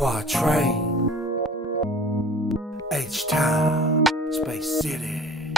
Kwatrain. H Town, Space City.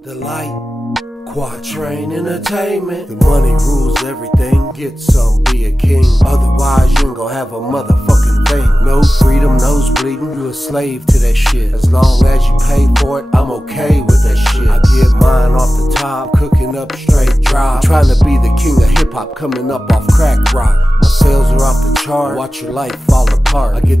The light. Kwatrain Entertainment. The money rules everything. Get some, be a king. Otherwise, you ain't gonna have a motherfucking thing. No freedom, nose bleeding. You a slave to that shit. As long as you pay for it, I'm okay with that shit. I get mine off the top, cooking up straight drop. Trying to be the king of hip hop, coming up off crack rock. My sales are off the chart. Watch your life fall apart. I get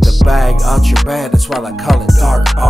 the bag out your bag, that's why I call it dark art.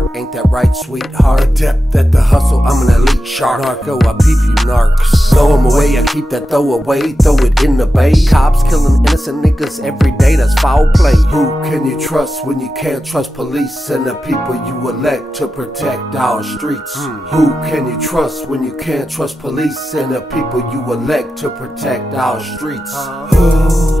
I'm street smart, ain't that right, sweetheart? Adept at the hustle, I'm an elite shark. Narco, oh, I peep you narcs. Throw 'em away, I keep that throw away, throw it in the bay. Cops killing innocent niggas every day, that's foul play. Who can you trust when you can't trust police and the people you elect to protect our streets? Hmm. Who can you trust when you can't trust police and the people you elect to protect our streets? Uh-huh. Who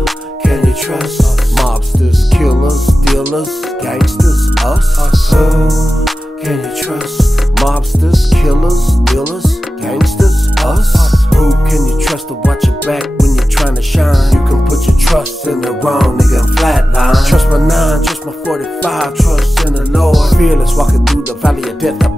can you trust? Mobsters, killers, dealers, gangsters, us? Who can you trust? Mobsters, killers, dealers, gangsters, us? Who can you trust to watch your back when you're trying to shine? You can put your trust in the wrong nigga and flatline. Trust my nine, trust my 45, trust in the Lord. Fearless walking through the valley of death, I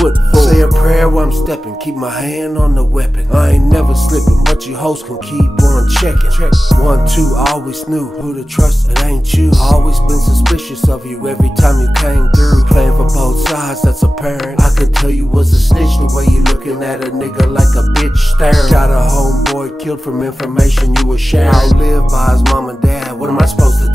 foot forward. Say a prayer while I'm stepping, keep my hand on the weapon. I ain't never slipping, but you hoes can keep on checking. Check one, two, I always knew who to trust, it ain't you. Always been suspicious of you every time you came through. Playing for both sides, that's apparent. I could tell you was a snitch the way you looking at a nigga like a bitch staring. Got a homeboy killed from information you were sharing. I live by his mom and dad, what am I supposed to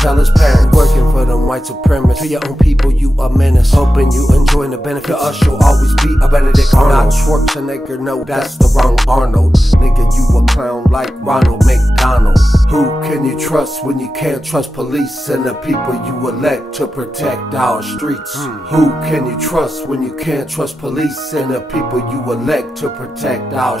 tell his parents? Working for them white supremacists. To your own people, you a menace. Hoping you enjoying the benefit. To us, you'll always be a Benedict Arnold. Not Schwarzenegger, no, that's the wrong Arnold. Nigga, you a clown like Ronald McDonald. Who can you trust when you can't trust police and the people you elect to protect our streets? Hmm. Who can you trust when you can't trust police and the people you elect to protect our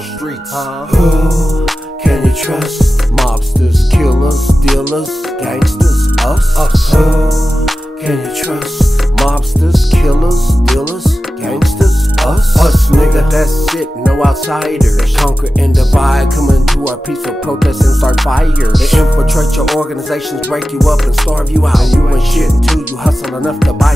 streets? Who can you trust? Mobsters, killers, dealers, gangsters, us? Us. Who can you trust? Mobsters, killers, dealers, gangsters, us? Us, nigga, that's it, no outsiders. Conquer and divide, come into our peaceful protest and start fires. They infiltrate your organizations, break you up and starve you out. And you ain't shit until you hustle enough to buy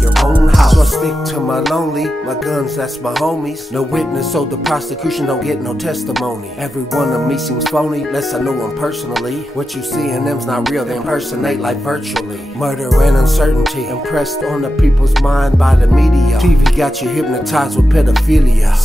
your own house. So I stick to my lonely, my guns, that's my homies. No witness, so the prosecution don't get no testimony. Every one of me seems phony, less I know them personally. What you see in them's not real, they impersonate like virtually. Murder and uncertainty, impressed on the people's mind by the media. TV got you hypnotized with pedophilia.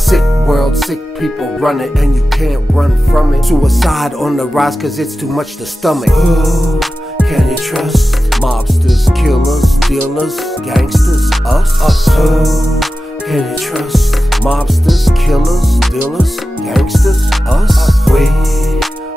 Sick world, sick people run it, and you can't run from it. Suicide on the rise, cause it's too much to stomach. Who can you trust? Mobsters, killers, dealers, gangsters, us? Us. Who can you trust? Mobsters, killers, dealers, gangsters, us? We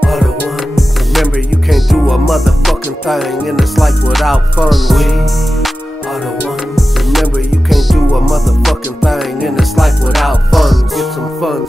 are the ones. Remember, you can't do a motherfucking thing, and it's like without fun. We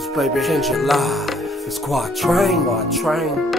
funds, baby. Change your life. It's Kwatrain, Kwatrain.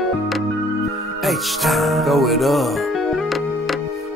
H time, throw it up.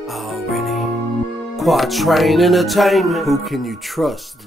Already. Kwatrain Entertainment. Who can you trust?